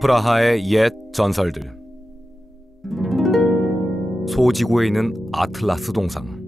프라하의 옛 전설들. 소지구에 있는 아틀라스 동상.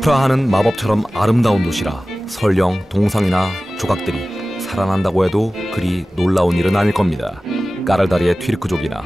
프라하는 마법처럼 아름다운 도시라 설령 동상이나 조각들이 살아난다고 해도 그리 놀라운 일은 아닐 겁니다. 까랄다리의 튀르크족이나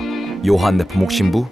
요한 네포목 신부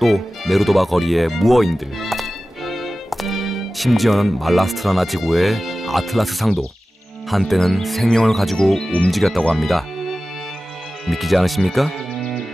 또 네르도바 거리의 무어인들 심지어는 말라스트라나 지구의 아틀라스 상도 한때는 생명을 가지고 움직였다고 합니다. 믿기지 않으십니까?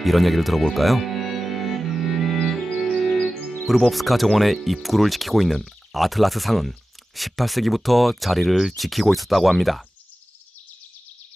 이런 얘기를 들어볼까요? 브르법스카 정원의 입구를 지키고 있는 아틀라스 상은 18세기부터 자리를 지키고 있었다고 합니다.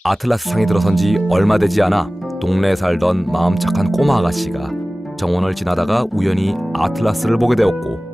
아틀라스 상이 들어선 지 얼마 되지 않아 동네에 살던 마음 착한 꼬마 아가씨가 정원을 지나다가 우연히 아틀라스를 보게 되었고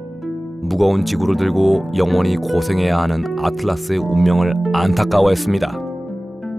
무거운 지구를 들고 영원히 고생해야 하는 아틀라스의 운명을 안타까워했습니다.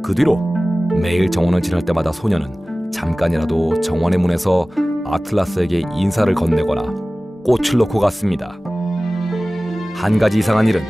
그 뒤로 매일 정원을 지날 때마다 소녀는 잠깐이라도 정원의 문에서 아틀라스에게 인사를 건네거나 꽃을 놓고 갔습니다. 한 가지 이상한 일은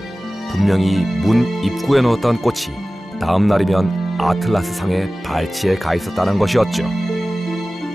분명히 문 입구에 넣었던 꽃이 다음 날이면 아틀라스 상의 발치에 가 있었다는 것이었죠.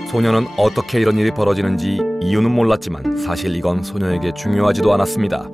소녀는 어떻게 이런 일이 벌어지는지 이유는 몰랐지만 사실 이건 소녀에게 중요하지도 않았습니다.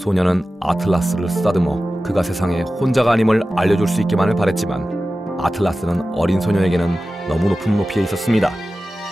소녀는 아틀라스를 쓰다듬어 그가 세상에 혼자가 아님을 알려줄 수 있기만을 바랬지만 아틀라스는 어린 소녀에게는 너무 높은 높이에 있었습니다.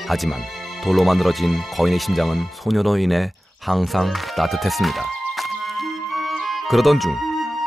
하지만 돌로 만들어진 거인의 심장은 소녀로 인해 항상 따뜻했습니다. 그러던 중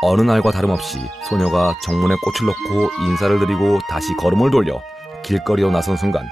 어느 날과 다름없이 소녀가 정문에 꽃을 놓고 인사를 드리고 다시 걸음을 돌려 길거리로 나선 순간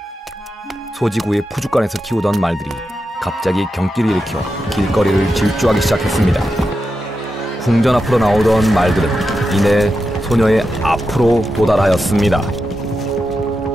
소지구의 푸죽간에서 키우던 말들이 갑자기 경기를 일으켜 길거리를 질주하기 시작했습니다. 궁전 앞으로 나오던 말들은 이내 소녀의 앞으로 도달하였습니다.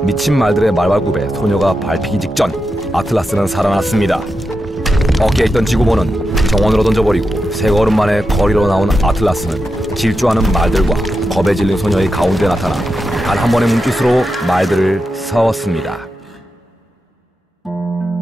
미친 말들의 말발굽에 소녀가 밟히기 직전 아틀라스는 살아났습니다. 어깨에 있던 지구본은 정원으로 던져버리고 세 걸음 만에 거리로 나온 아틀라스는 질주하는 말들과 겁에 질린 소녀의 가운데 나타나 단 한 번의 몸짓으로 말들을 세웠습니다.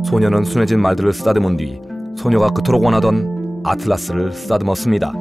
소녀는 순해진 말들을 쓰다듬은 뒤 소녀가 그토록 원하던 아틀라스를 쓰다듬었습니다.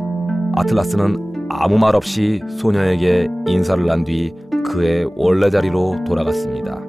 아틀라스는 아무 말 없이 소녀에게 인사를 한 뒤 그의 원래 자리로 돌아갔습니다.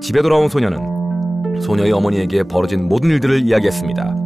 집에 돌아온 소녀는 소녀의 어머니에게 벌어진 모든 일들을 이야기했습니다.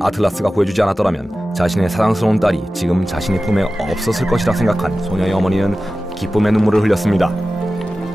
아틀라스가 구해주지 않았더라면 자신의 사랑스러운 딸이 지금 자신의 품에 없었을 것이라 생각한 소녀의 어머니는 기쁨의 눈물을 흘렸습니다.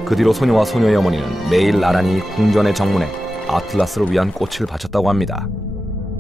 그 뒤로 소녀와 소녀의 어머니는 매일 나란히 궁전의 정문에 아틀라스를 위한 꽃을 바쳤다고 합니다.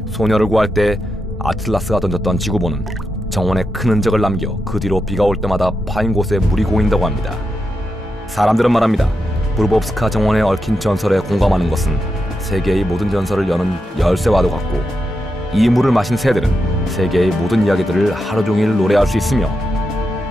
소녀를 구할 때 아틀라스가 던졌던 지구본은 정원에 큰 흔적을 남겨 그 뒤로 비가 올 때마다 파인 곳에 물이 고인다고 합니다. 사람들은 말합니다. 브루법스카 정원에 얽힌 전설에 공감하는 것은 세계의 모든 전설을 여는 열쇠와도 같고 이 물을 마신 새들은 세계의 모든 이야기들을 하루 종일 노래할 수 있으며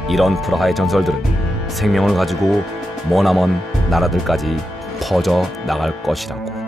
이런 프라하의 전설들은 생명을 가지고 머나먼 나라들까지 퍼져 나갈 것이라고.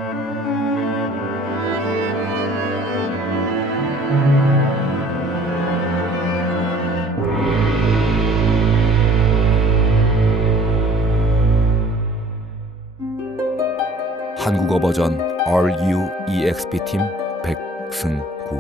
한국어 버전 RUEXP 팀 백승구